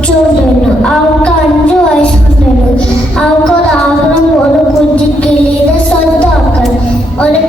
കൊച്ചുണ്ടായിരുന്നു അവൾക്ക് അഞ്ചു വയസ്സുണ്ടായിരുന്നു. അവൾക്ക് ഒരു ആഗ്രഹം ഒരു കുഞ്ഞു കിളിയുടെ സ്വന്തമാക്കണം ഒരു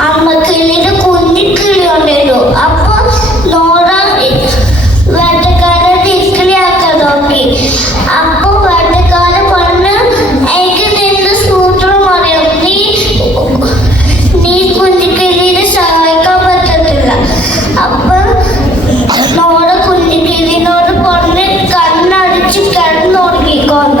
açıp derdini oraya koyma.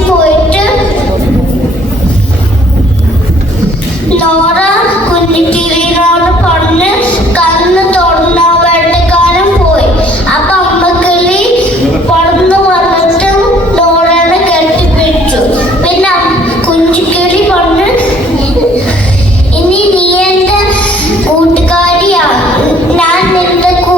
foi.